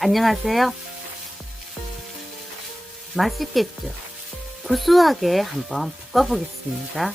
안녕하세요. 맛있겠죠? 구수하게 한번 볶아보겠습니다.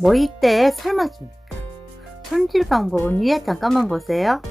모이 때 삶아줍니다. 손질 방법은 위에 잠깐만 보세요.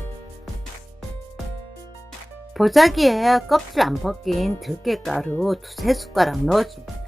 보자기에 껍질 안 벗긴 들깨가루 두세 숟가락 넣어줍니다.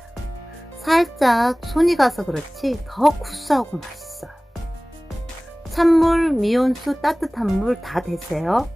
살짝 손이 가서 그렇지 더 구수하고 맛있어요. 찬물, 미온수, 따뜻한 물 다 되세요.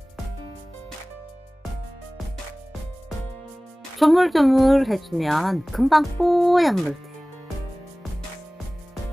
조물조물 해주면 금방 뽀얀 물 돼요.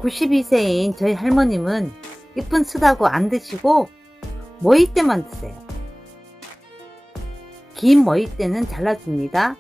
92세인 저희 할머님은 이쁜 쓰다고 안 드시고 모이 때만 드세요. 긴 모이 때는 잘라줍니다.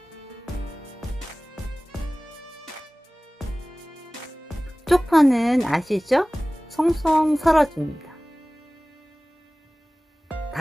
쪽파는 아시죠? 송송 썰어줍니다.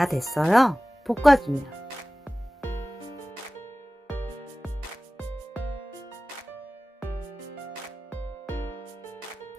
다 됐어요. 볶아주면.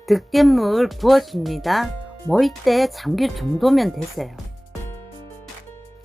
득된물 부어줍니다. 모이때 잠길 정도면 되세요.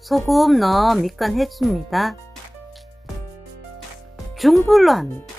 소금 넣어 밑간 해줍니다. 중불로 합니다.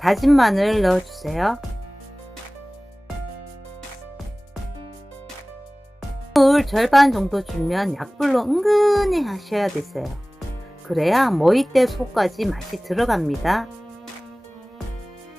다진 마늘 넣어주세요. 물 절반 정도 주면 약불로 은근히 하셔야 되세요. 그래야 모이때 속까지 맛이 들어갑니다.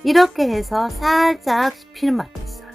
이렇게 해서 살짝 씹히는 맛이 있어요.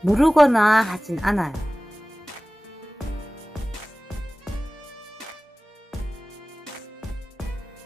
무르거나 하진 않아요.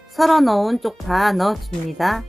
썰어 놓은 쪽파 넣어줍니다.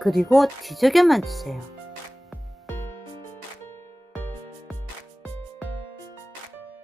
그리고 뒤적여만 주세요.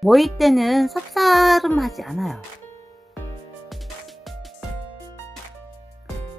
모이 때는 쌉싸름하지 않아요.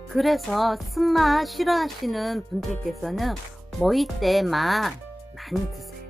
그래서 쓴맛 싫어하시는 분들께서는 모이 때만 많이 드세요.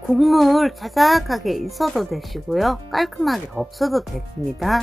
국물 자작하게 있어도 되시고요. 깔끔하게 없어도 됩니다.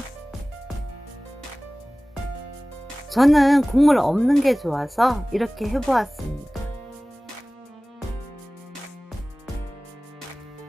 저는 국물 없는 게 좋아서 이렇게 해보았습니다.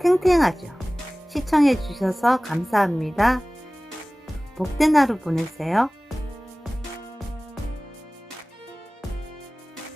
탱탱하죠? 시청해 주셔서 감사합니다. 복된 하루 보내세요.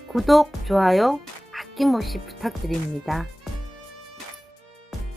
구독, 좋아요 아낌없이 부탁드립니다.